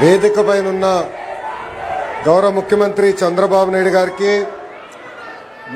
వేదిక పైన ఉన్న గౌరవ ముఖ్యమంత్రి చంద్రబాబు నాయుడు గారికి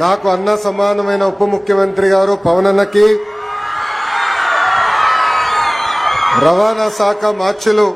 నాకు అన్న సమానమైన ఉప ముఖ్యమంత్రి గారు పవన్ అన్నకి రవాణా శాఖ మార్చులు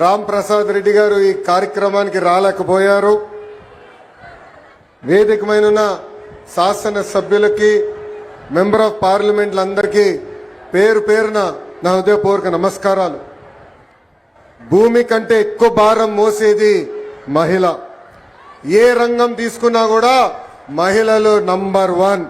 రామ్ ప్రసాద్ రెడ్డి గారు ఈ కార్యక్రమానికి రాలేకపోయారు. వేదికమైన ఉన్న శాసన సభ్యులకి మెంబర్ ఆఫ్ పార్లమెంట్లందరికీ పేరు పేరున నా హృదయపూర్వక నమస్కారాలు. భూమి కంటే ఎక్కువ భారం మోసేది మహిళ. ఏ రంగం తీసుకున్నా కూడా మహిళలు నంబర్ వన్.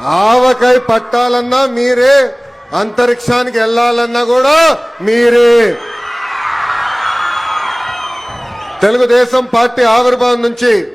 ఆవకాయ పట్టాలన్నా మీరే అంతరిక్షానికి వెళ్ళాలన్నా కూడా మీరే. తెలుగుదేశం పార్టీ ఆవిర్భావం నుంచి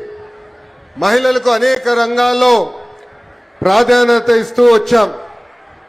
మహిళలకు అనేక రంగాల్లో ప్రాధాన్యత ఇస్తూ వచ్చాం.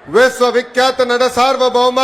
విశ్వవిఖ్యాత నడ సార్వభౌమ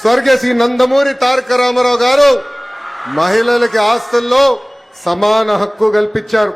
స్వర్గశ్రీ నందమూరి తారక రామారావు గారు మహిళలకి ఆస్తుల్లో సమాన హక్కు కల్పించారు.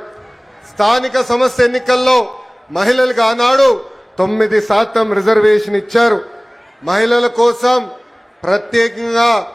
స్థానిక సంస్థ ఎన్నికల్లో మహిళలకు ఆనాడు తొమ్మిది శాతం రిజర్వేషన్ ఇచ్చారు. మహిళల కోసం ప్రత్యేకంగా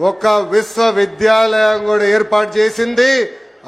ఒక విశ్వవిద్యాలయం కూడా ఏర్పాటు చేసింది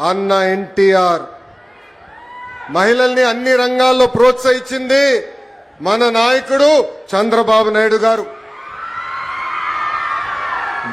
అన్న ఎన్టీఆర్. మహిళల్ని అన్ని రంగాల్లో ప్రోత్సహించింది మన నాయకుడు చంద్రబాబు నాయుడు గారు.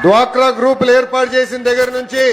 డ్వాక్రా గ్రూపులు ఏర్పాటు చేసిన దగ్గర నుంచి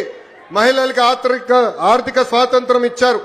మహిళలకు ఆర్థిక ఆర్థిక స్వాతంత్రం ఇచ్చారు.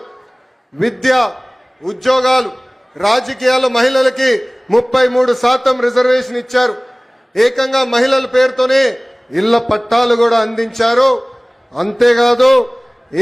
విద్య ఉద్యోగాలు రాజకీయాలు మహిళలకి ముప్పై మూడు శాతం రిజర్వేషన్ ఇచ్చారు. ఏకంగా మహిళల పేరుతోనే ఇళ్ళ పట్టాలు కూడా అందించారు. అంతేకాదు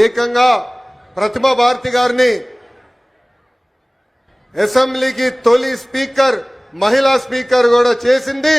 ఏకంగా ప్రతిభా భారతి గారిని అసెంబ్లీకి తొలి స్పీకర్ మహిళా స్పీకర్ కూడా చేసింది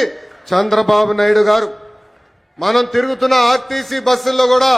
చంద్రబాబు నాయుడు గారు. మనం తిరుగుతున్న ఆర్టీసీ బస్సుల్లో కూడా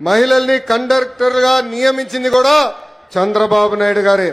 మహిళల్ని కండక్టర్గా నియమించింది కూడా చంద్రబాబు నాయుడు గారే.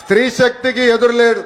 స్త్రీ శక్తికి ఎదురులేడు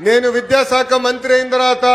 నేను విద్యాశాఖ మంత్రి అయిన తర్వాత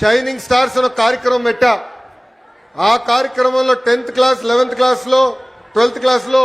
షైనింగ్ స్టార్స్ అనే కార్యక్రమం పెట్టా. ఆ కార్యక్రమంలో టెన్త్ క్లాస్ లెవెన్త్ క్లాస్లో ట్వెల్త్ క్లాస్లో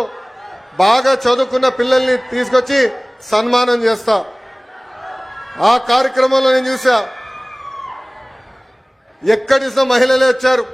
బాగా చదువుకున్న పిల్లల్ని తీసుకొచ్చి సన్మానం చేస్తా. ఆ కార్యక్రమంలో నేను చూసా. ఎక్కడి చూసినా మహిళలే వచ్చారు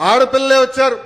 ఆడపిల్లలే వచ్చారు.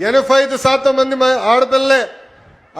ఎనభై ఐదు శాతం మంది మ- ఆడపిల్లలే.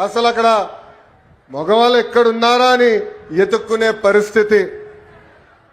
అసలు అక్కడ మగవాళ్ళు ఎక్కడున్నారా అని ఎతుక్కునే పరిస్థితి.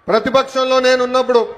ప్రతిపక్షంలో నేను ఉన్నప్పుడు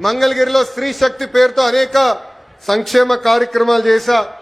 మంగళగిరిలో స్త్రీ శక్తి పేరుతో అనేక సంక్షేమ కార్యక్రమాలు చేశా.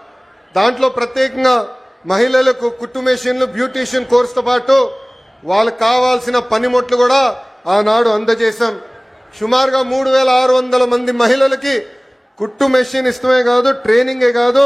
దాంట్లో ప్రత్యేకంగా మహిళలకు కుట్టు మెషిన్లు బ్యూటీషియన్ కోర్సుతో పాటు వాళ్ళకు కావాల్సిన పనిముట్లు కూడా ఆనాడు అందజేశాం. సుమారుగా మూడు వేల ఆరు వందల మంది మహిళలకి కుట్టు మెషిన్ ఇష్టమే కాదు ట్రైనింగే కాదు.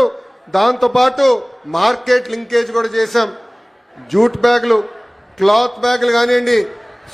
దాంతోపాటు మార్కెట్ లింకేజ్ కూడా చేశాం. జూట్ బ్యాగులు క్లాత్ బ్యాగులు కానివ్వండి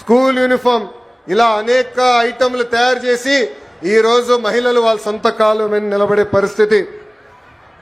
స్కూల్ యూనిఫామ్ ఇలా అనేక ఐటమ్లు తయారు చేసి ఈరోజు మహిళలు వాళ్ళ సొంత కాలు మీద నిలబడే పరిస్థితి.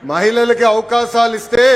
మహిళలకి అవకాశాలు ఇస్తే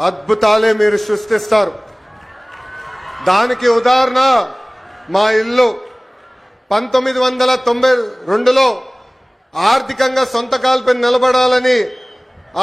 అద్భుతాలే మీరు సృష్టిస్తారు. దానికి ఉదాహరణ మా ఇల్లు. పంతొమ్మిది వందల తొంభై రెండులో ఆర్థికంగా సొంత కాల్పై నిలబడాలని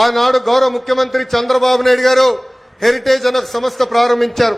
ఆనాడు గౌరవ ముఖ్యమంత్రి చంద్రబాబు నాయుడు గారు హెరిటేజ్ అనే సంస్థ ప్రారంభించారు.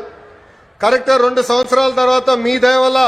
కరెక్ట్గా రెండు సంవత్సరాల తర్వాత మీ దయ వల్ల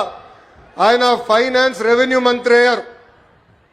ఆయన ఫైనాన్స్ రెవెన్యూ మంత్రి అయ్యారు.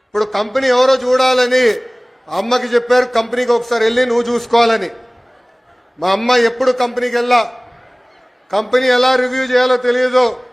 ఇప్పుడు కంపెనీ ఎవరో చూడాలని అమ్మకి చెప్పారు కంపెనీకి ఒకసారి వెళ్ళి నువ్వు చూసుకోవాలని. మా అమ్మ ఎప్పుడు కంపెనీకి వెళ్ళా? కంపెనీ ఎలా రివ్యూ చేయాలో తెలియదు.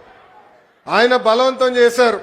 ఆయన బలవంతం చేశారు.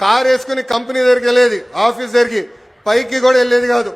కార్ వేసుకుని కంపెనీ దగ్గరికి వెళ్ళేది ఆఫీస్ దగ్గరికి. పైకి కూడా వెళ్ళేది కాదు.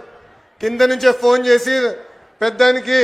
కింద నుంచే ఫోన్ చేసి పెద్దానికి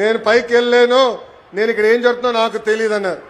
నేను పైకి వెళ్ళలేను నేను ఇక్కడ ఏం జరుగుతుందో నాకు తెలియదు అన్నారు.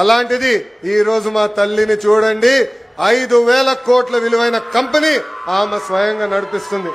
అలాంటిది ఈరోజు మా తల్లిని చూడండి ఐదు వేల కోట్ల విలువైన కంపెనీ ఆమె స్వయంగా నడిపిస్తుంది.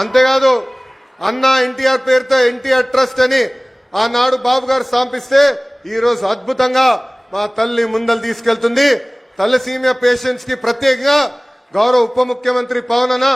అంతేకాదు అన్నా ఎన్టీఆర్ పేరుతో ఎన్టీఆర్ ట్రస్ట్ అని ఆనాడు బాబు గారు స్థాపిస్తే ఈ రోజు అద్భుతంగా మా తల్లి ముందలు తీసుకెళ్తుంది. తలసీమియా పేషెంట్స్కి ప్రత్యేకంగా గౌరవ ఉప ముఖ్యమంత్రి పవన్ అన్న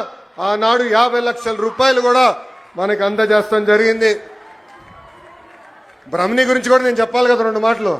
ఆనాడు యాభై లక్షల రూపాయలు కూడా మనకి అందజేస్తాం జరిగింది. భ్రమణి గురించి కూడా నేను చెప్పాలి కదా రెండు మాటలు.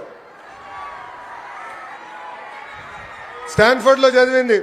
స్టాన్ఫర్డ్లో చదివింది.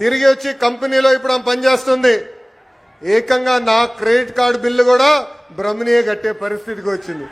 తిరిగి వచ్చి కంపెనీలో ఇప్పుడు ఆమె పనిచేస్తుంది. ఏకంగా నా క్రెడిట్ కార్డు బిల్లు కూడా భ్రమణియే కట్టే పరిస్థితికి వచ్చింది.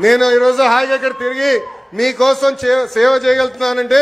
నేను ఈరోజు హాయిగా ఇక్కడ తిరిగి మీకోసం సేవ చేయగలుగుతున్నానంటే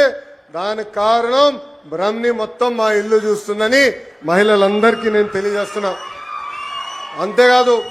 దానికి కారణం బ్రహ్మి మొత్తం మా ఇల్లు చూస్తుందని మహిళలందరికీ నేను తెలియజేస్తున్నా. అంతేకాదు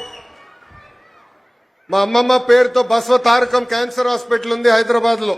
మా అమ్మమ్మ పేరుతో బస్వ తారకం క్యాన్సర్ హాస్పిటల్ ఉంది హైదరాబాద్లో.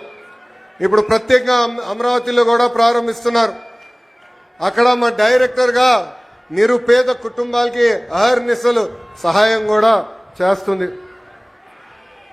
ఇప్పుడు ప్రత్యేకంగా అమరావతిలో కూడా ప్రారంభిస్తున్నారు. అక్కడ మా డైరెక్టర్గా నిరుపేద కుటుంబాలకి అహర్నిశలు సహాయం కూడా చేస్తుంది.